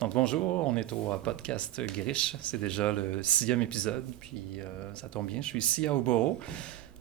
Donc bonjour, on est au podcast Grish. C'est déjà le sixième épisode, puis euh, ça tombe bien. Je suis ici à Oboro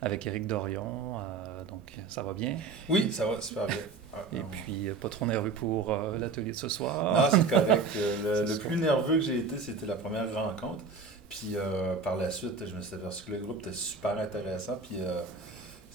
avec Éric Dorion. Euh, donc ça va bien? Oui, ça va super bien. Ah, Et puis, euh, pas trop nerveux pour l'atelier de ce soir? Ah, c'est correct. le, plus nerveux que j'ai été, c'était la première rencontre. Puis par la suite, je me suis aperçu que le groupe était super intéressant. Puis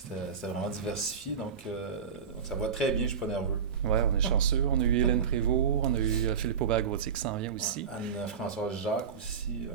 c'était vraiment diversifié, donc, donc, ça va très bien, je suis pas nerveux. Oui, on est chanceux. On a eu Hélène Prévost, on a eu euh, Philippe Aubert-Gauthier qui s'en vient aussi. Anne-Françoise Jacques aussi. Euh.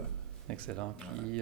Excellent. Puis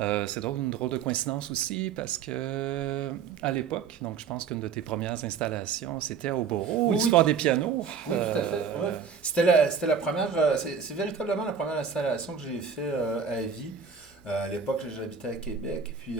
euh, c'est drôle, une drôle de coïncidence aussi parce que à l'époque, donc je pense qu'une de tes premières installations, c'était au Boro, l'histoire des pianos. Oui, tout à fait. C'était la, la, première, c'est véritablement la première installation que j'ai fait à vie. À l'époque, j'habitais à Québec, puis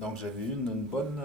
donc j'avais eu une, bonne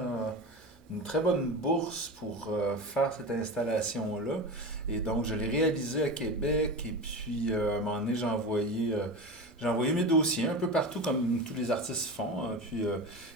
une très bonne bourse pour euh, faire cette installation-là. Et donc, je l'ai réalisée à Québec. Et puis, euh, à un moment donné, j'ai envoyé, euh, j'ai envoyé mes dossiers un peu partout, comme tous les artistes font. Hein. puis,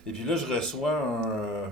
et puis là, je reçois un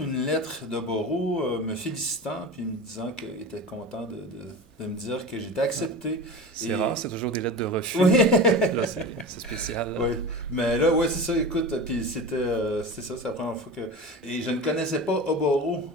une lettre de Borou euh, me félicitant puis me disant qu'il était content de, de, de, me dire que j'étais accepté. C'est rare, c'est toujours des lettres de refus. Oui. là, c'est spécial. Oui, mais là, ouais, c'est ça, écoute, puis c'était euh, ça, c'est la première fois que... Et je ne connaissais pas Oboro.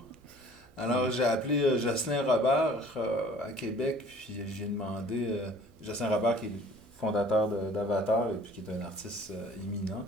Alors, j'ai appelé euh, Jocelyn Robert à Québec, puis j'ai demandé, Jocelyn Robert qui est le fondateur d'Avatar et puis qui est un artiste éminent,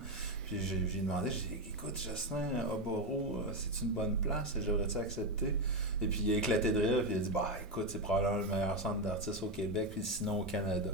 puis j'ai demandé, j'ai dit, écoute, Jocelyn, Oboro, euh, c'est une bonne place, j'aurais-tu accepté? Et puis il a éclaté de rire, puis il a dit, bah écoute, c'est probablement le meilleur centre d'artistes au Québec, puis sinon au Canada.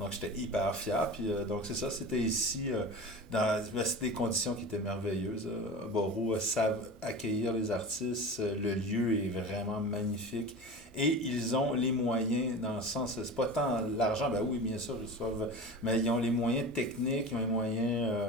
Donc j'étais hyper fier, puis euh, donc c'est ça, c'était ici, euh, dans des conditions qui étaient merveilleuses. Oboro savent accueillir les artistes, le lieu est vraiment magnifique. Et ils ont les moyens, dans le sens, c'est pas tant l'argent, ben oui, bien sûr, ils reçoivent, mais ils ont les moyens techniques, ils ont les moyens, euh,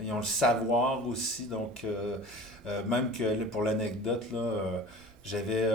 ils ont le savoir aussi. Donc, euh, euh, même que pour l'anecdote, là, j'avais,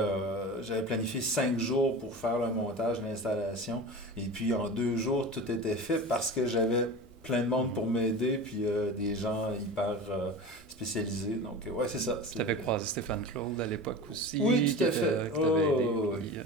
j'avais planifié cinq jours pour faire le montage, l'installation. Et puis, en deux jours, tout était fait parce que j'avais plein de monde pour m'aider, puis euh, des gens hyper euh, spécialisés. Donc, ouais, c'est ça. Tu avais croisé Stéphane Claude à l'époque aussi. Oui, tout à fait. Oh, je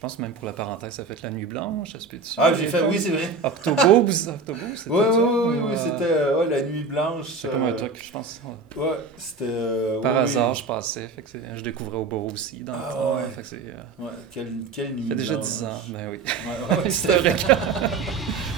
pense même pour la parenthèse, ça fait La Nuit Blanche, ça se Ah, j'ai fait, oui, c'est vrai. Octobose, Octobose, c'était oui, Oui, oui, oui, c'était ouais, La Nuit Blanche. C'est comme un truc, je pense. Ouais, c'était... Par hasard, je passais, fait que je découvrais au beau aussi dans le ah, temps. Ouais. Fait que c'est... Ouais, quelle, nuit Ça fait déjà 10 ans, ben oui. Ouais, ouais, c'est vrai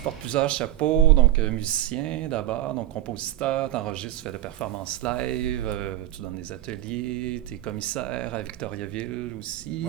plusieurs chapeaux, donc euh, musicien d'abord, donc compositeur, t'enregistres, tu fais des performances live, euh, tu donnes des ateliers, tu es commissaire à Victoriaville aussi,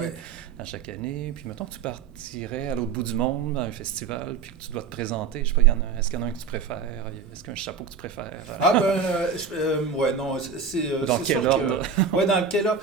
à chaque année. Puis mettons que tu partirais à l'autre bout du monde, à un festival, puis que tu dois te présenter, je sais pas, est-ce qu'il y en a un que tu préfères? Est-ce qu'il y a un chapeau que tu préfères? Ah ben, ouais, non, c'est... dans quel ordre? ouais, dans quel ordre?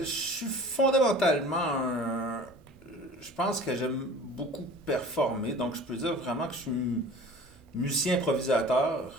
Je suis fondamentalement un je pense que j'aime beaucoup performer. Donc, je peux dire vraiment que je suis musicien improvisateur.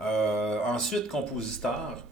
Euh, ensuite, compositeur.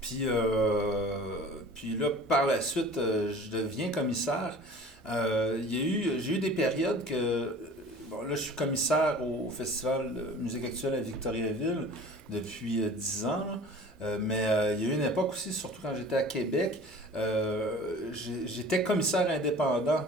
Puis, euh, puis là, par la suite, euh, je deviens commissaire. il j'ai eu des périodes que. Bon, là, je suis commissaire au Festival musique actuelle à Victoriaville depuis dix ans. mais il y a eu une époque aussi, surtout quand j'étais à Québec, j'étais commissaire indépendant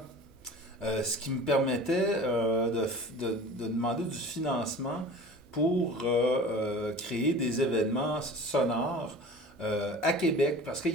euh, ce qui me permettait euh, de, de, de, demander du financement pour euh, créer des événements sonores à Québec. Parce que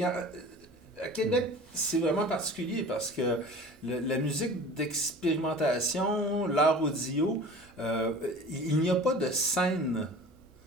à Québec, c'est vraiment particulier parce que la musique d'expérimentation, l'art audio, euh, il n'y a pas de scène.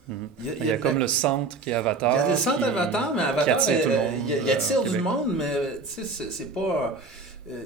Mhm. Il y a, comme le centre qui est Avatar. Il y a le centre Avatar, mais Avatar, qui attire tout le monde. Il, attire du monde, mais c'est pas. Euh,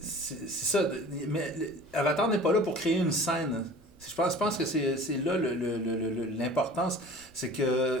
c'est ça. Mais Avatar n'est pas là pour créer une scène. Je pense, que c'est là l'importance. C'est que euh,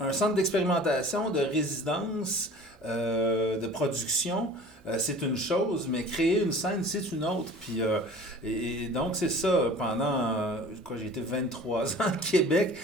un centre d'expérimentation, de résidence, de production, euh, c'est une chose, mais créer une scène, c'est une autre. Puis, euh, et, donc, c'est ça. Pendant, euh, quoi, j'ai été 23 ans à Québec.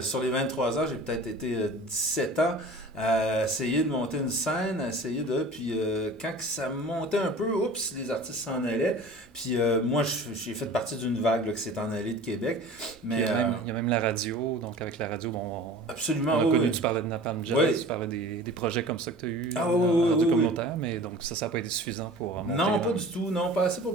sur les 23 ans, j'ai peut-être été 17 ans à essayer de monter une scène, à essayer de. Puis quand ça montait un peu, oups, les artistes s'en allaient. Puis moi, j'ai fait partie d'une vague là, qui s'est en allée de Québec. Mais, il, y a même, la radio. Donc avec la radio, bon, absolument, on a connu, tu parlais de Napalm Jazz, tu parlais des, des, projets comme ça que tu as eu ah, en radio communautaire. Mais donc ça, ça n'a pas été suffisant pour monter Non, pas du tout. Non, pas assez pour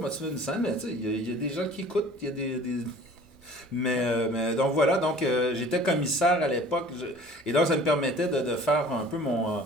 motiver une scène. Mais tu sais, il y, a des gens qui écoutent. Il y a des, mais, euh, mais, donc voilà, donc euh, j'étais commissaire à l'époque et donc ça me permettait de, de faire un peu mon. Euh,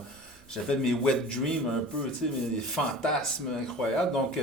j'avais mes wet dreams un peu, tu sais, mes fantasmes incroyables. Donc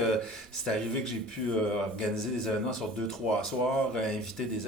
c'est arrivé que j'ai pu organiser des événements sur deux, trois soirs, inviter des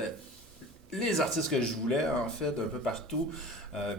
les artistes que je voulais, en fait, un peu partout.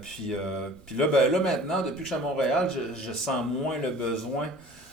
puis, puis là, ben, là, maintenant, depuis que je suis à Montréal, je, je sens moins le besoin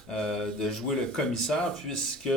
de jouer le commissaire, puisque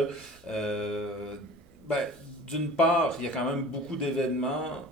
ben, d'une part, il y a quand même beaucoup d'événements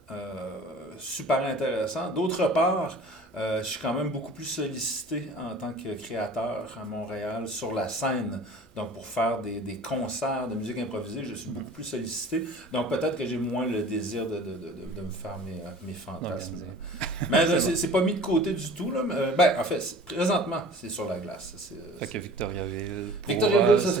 euh, super intéressants. D'autre part, euh, je suis quand même beaucoup plus sollicité en tant que créateur à Montréal sur la scène. Donc, pour faire des, des concerts de musique improvisée, je suis beaucoup plus sollicité. Donc, peut-être que j'ai moins le désir de, de, de, de me faire mes, mes fantasmes. mais c'est pas mis de côté du tout. Là. Euh, ben, en fait, présentement, c'est sur la glace. Fait que Victoriaville. Victoriaville, ça, c'est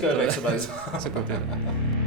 correct, par exemple.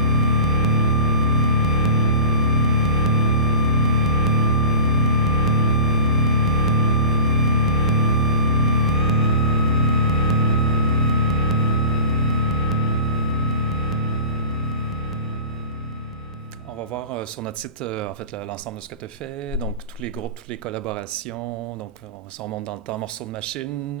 c'est Euh, sur notre site, euh, en fait, l'ensemble de ce que tu as fait. Donc, tous les groupes, toutes les collaborations. Donc, on, remonte dans le temps, morceau de machine.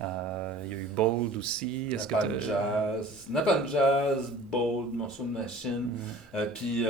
Euh, il y a eu Bold aussi. Est-ce que Jazz. Napalm Jazz, Bold, morceau de machine. Mm. puis,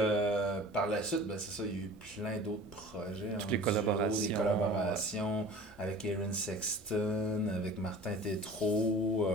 par la suite, ben, c'est ça, il y a eu plein d'autres projets. Toutes les collaborations. Des collaborations avec Aaron Sexton, avec Martin Tétrault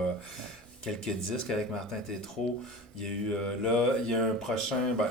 quelques disques avec Martin Tétrault. Il y a eu euh, là, il y a un prochain, ben,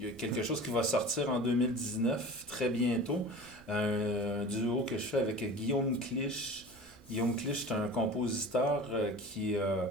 il y a quelque chose qui va sortir en 2019, très bientôt. Un, duo que je fais avec Guillaume Clich. Guillaume Clich, c'est un compositeur euh, qui, euh,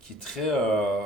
qui est très, euh,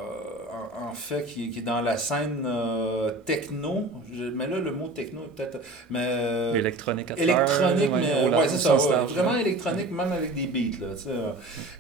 en, fait, qui, qui, est dans la scène euh, techno. mais là, le mot techno est peut-être. Mais, euh, électronique à Électronique, mais. Ouais, c'est ça. vraiment électronique, même avec des beats. Là,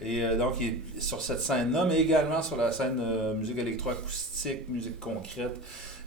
et donc, il est sur cette scène-là, mais également sur la scène musique électroacoustique, musique concrète.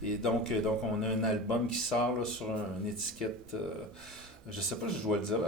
Et donc, donc, on a un album qui sort là, sur une étiquette. Je sais pas si je dois le dire.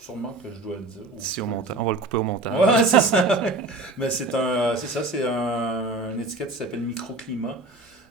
sûrement que je dois le dire. Au montant. On va le couper au montant. Ouais, c'est ça. Mais c'est un, c'est ça, c'est un, une étiquette qui s'appelle Microclimat.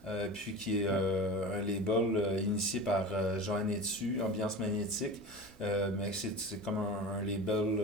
Euh, puis qui est euh, un label euh, initié par Joanne Etu, Ambiance Magnétique. mais c'est, comme un, label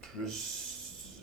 plus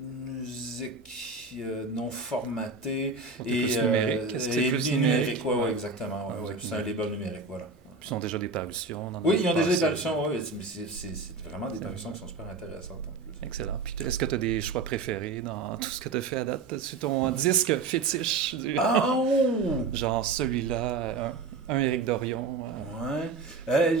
musique non formatée. Et, plus numérique. c'est plus numérique, oui, ouais, exactement. Ouais, c'est un label numérique, voilà. Puis ils ont déjà des parutions. oui, ils ont déjà des parutions, oui. C'est vraiment des parutions qui sont super intéressantes en plus. Excellent. Puis est-ce que tu as des choix préférés dans tout ce que tu as fait à date? Sur ton disque fétiche? Du... Oh! Genre celui-là, un, un Éric Dorion. Euh, ouais.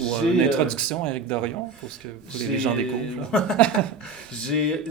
ou une introduction à Éric Dorion pour que les gens découvrent. j'ai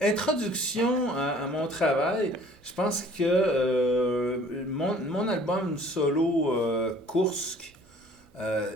introduction à, mon travail. Je pense que mon, mon, album solo Kursk,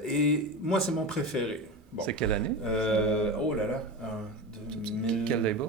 et moi c'est mon préféré. C'est quelle année? Euh, oh là là. Quel label?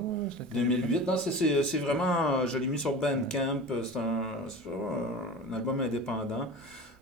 2008. Non, c'est vraiment. Je l'ai mis sur Bandcamp. C'est un, un, album indépendant.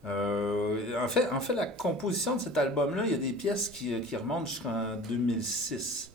Euh, en, fait, en fait, la composition de cet album-là, il y a des pièces qui, qui remontent jusqu'en 2006.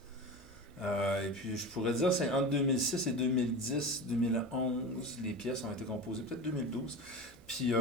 Euh, et puis, je pourrais dire, c'est entre 2006 et 2010, 2011, les pièces ont été composées, peut-être 2012. Puis,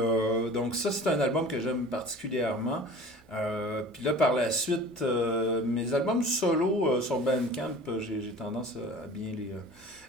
donc, ça, c'est un album que j'aime particulièrement. Euh, puis là, par la suite, euh, mes albums solo euh, sur Bandcamp, j'ai tendance à bien les.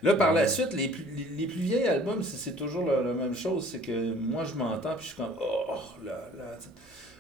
Là, par la suite, les plus, les, plus vieilles albums, c'est toujours la, même chose. C'est que moi, je m'entends, puis je suis comme, oh là là.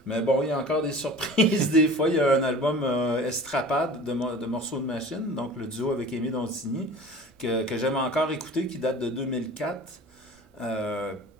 Mais bon, il y a encore des surprises. des fois, il y a un album Estrapade de, de morceaux de machine, donc le duo avec Aimé Dontigny, que, que j'aime encore écouter, qui date de 2004.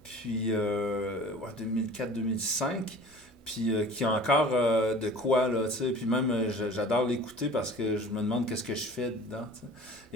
Puis, ouais, 2004-2005 puis euh, qui a encore euh, de quoi, là, tu sais. Puis même, euh, j'adore l'écouter parce que je me demande qu'est-ce que je fais dedans, tu sais.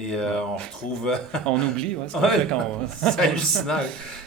Et on retrouve... on oublie, ouais, c'est hallucinant.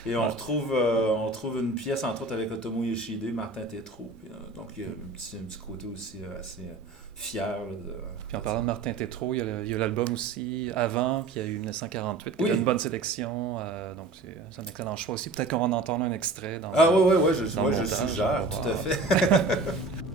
Et on retrouve, on retrouve une pièce, entre autres, avec Otomo Yoshide, Martin Tétrault. donc, il y a un petit, un petit côté aussi assez fier. de... Puis en parlant de Martin Tétrault, il y a l'album aussi avant, puis il y a eu 1948, qui a une bonne sélection. Euh, donc c'est un excellent choix aussi. Peut-être qu'on va en entendre un extrait dans Ah oui, oui, oui, je, moi, je suggère, tout à fait.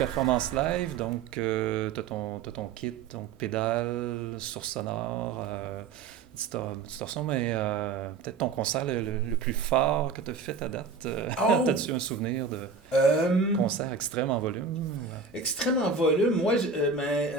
performance live, donc euh, tu as, ton kit, donc pédale, source sonore, euh, distorsion, mais euh, peut-être ton concert le, plus fort que tu as fait à date. Euh, oh! As-tu un souvenir de concert extrême en volume? Extrême en volume, moi, mais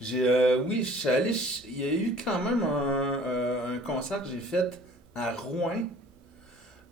j'ai, oui, je suis allé, il y a eu quand même un, un concert que j'ai fait à Rouen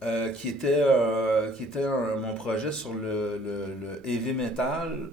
euh, qui était, euh, qui était mon projet sur le, le, heavy metal.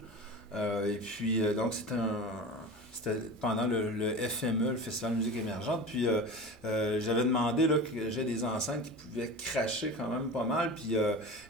Euh, et puis, donc, c'était. C'était pendant le, le, FME, le Festival de musique émergente. Puis, j'avais demandé là, que j'ai des enceintes qui pouvaient cracher quand même pas mal. Puis,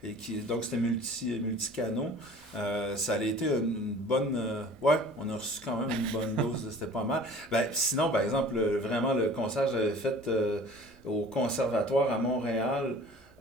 et qui, donc, c'était multi, multi-canaux. ça a été une, bonne. ouais, on a reçu quand même une bonne dose, c'était pas mal. Ben, sinon, par exemple, vraiment, le concert que j'avais fait au Conservatoire à Montréal,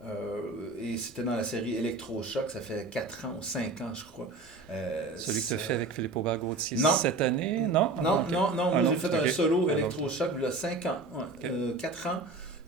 euh, et c'était dans la série Electrochoc, ça fait 4 ans ou 5 ans, je crois. Euh, Celui que tu as fait avec Philippe Aubert-Gauthier cette année, non? Non, non, non, ah, j'ai fait un solo Electrochoc il y a 5 ans, ouais, 4 euh, ans.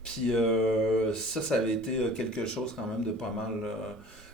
Puis ça, ça avait été quelque chose quand même de pas mal.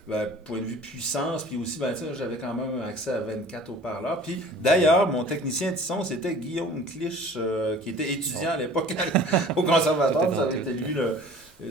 Ben, point de vue puissance, puis aussi, ben, j'avais quand même accès à 24 haut-parleurs. Puis d'ailleurs, mon technicien de son, c'était Guillaume Clich, qui était étudiant à l'époque au conservatoire. Ça avait été lui le,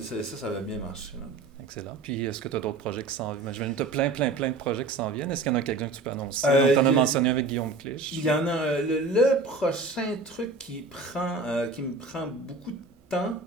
ça, ça, ça, avait bien marché. Excellent. Puis, est-ce que tu as d'autres projets qui s'en viennent? Je tu as plein, plein, plein de projets qui s'en viennent. Est-ce qu'il y en a quelqu'un que tu peux annoncer? Euh, tu en as mentionné avec Guillaume Clich. Il y en a. Le, prochain truc qui, prend, euh, qui me prend beaucoup de temps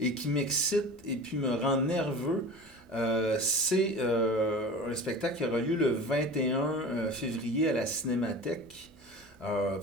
et qui m'excite et puis me rend nerveux, euh, c'est un spectacle qui aura lieu le 21 février à la Cinémathèque.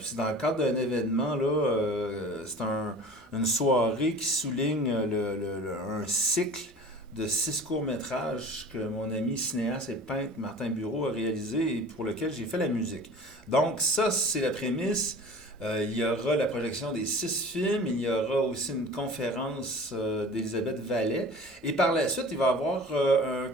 C'est dans le cadre d'un événement, là, c'est un, une soirée qui souligne le, un cycle de six courts-métrages que mon ami cinéaste et peintre Martin Bureau a réalisé et pour lequel j'ai fait la musique. Donc ça, c'est la prémisse. Euh, il y aura la projection des six films, il y aura aussi une conférence euh, d'Elisabeth Vallet. Et par la suite, il va y avoir euh, un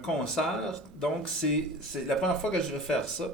concert. Donc c'est la première fois que je vais faire ça.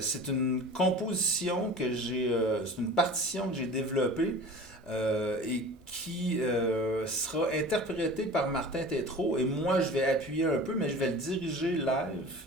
C'est une composition que j'ai, c'est une partition que j'ai développée euh, et qui euh, sera interprété par Martin Tétrault. Et moi, je vais appuyer un peu, mais je vais le diriger live,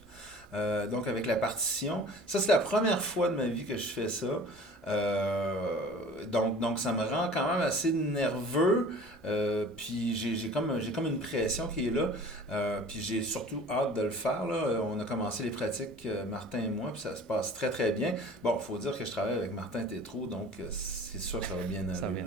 euh, donc avec la partition. Ça, c'est la première fois de ma vie que je fais ça. Donc, donc, ça me rend quand même assez nerveux. Euh, puis j'ai comme, comme une pression qui est là. Euh, puis j'ai surtout hâte de le faire. Là. On a commencé les pratiques, euh, Martin et moi, puis ça se passe très, très bien. Bon, il faut dire que je travaille avec Martin Tétrault, donc c'est sûr que ça va bien aller. Ça va bien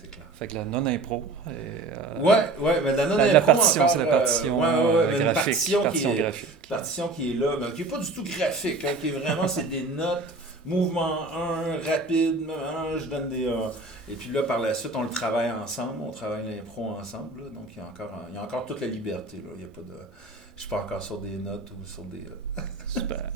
c'est clair. Fait que la non-impro. ouais, ouais, mais la non-impro. La, partition, c'est la partition graphique. Partition, qui est, graphique. partition qui est là, mais qui n'est pas du tout graphique, hein, qui est vraiment, c'est des notes mouvement 1, rapide, je donne des. Euh, et puis là, par la suite, on le travaille ensemble, on travaille l'impro ensemble. donc, il y, a encore, il y a encore toute la liberté. Là. Il y a pas de, je ne suis pas encore sur des notes ou sur des. Euh, Super.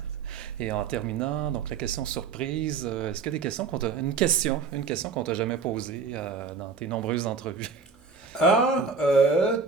Et en terminant, donc la question surprise, euh, est-ce qu'il y a des questions qu'on t'a. Une question, une question qu'on t'a jamais posée dans tes nombreuses entrevues? Ah, euh.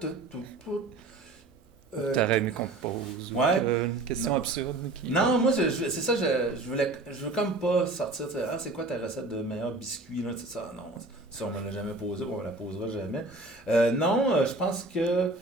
Euh, T'aurais aimé qu'on te pose une question absurde qui... Non, moi, c'est ça, je, je, voulais, je veux comme pas sortir, ah, c'est quoi ta recette de meilleur biscuit, là, ça, non, ça, on me l'a jamais posé, on me la posera jamais. Euh, non, euh, je pense que,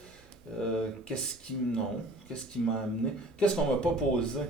qu'est-ce qui, non, qu'est-ce qui m'a amené, qu'est-ce qu'on m'a pas posé?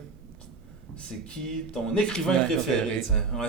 C'est qui ton écrivain préféré, ouais,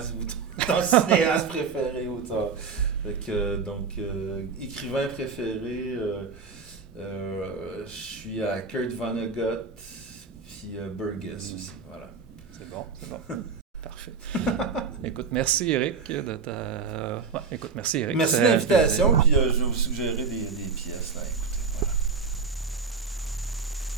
ton cinéaste préféré, auteur. donc, écrivain préféré... Euh, je suis à Kurt Vonnegut, puis euh, Burgess aussi. Voilà. C'est bon, c'est bon. Parfait. écoute, merci Eric de ta. écoute, merci Eric. Merci de l'invitation, puis euh, je vais vous suggérer des, des pièces. Là.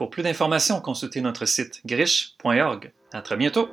Pour plus d'informations, consultez notre site griche.org. À très bientôt!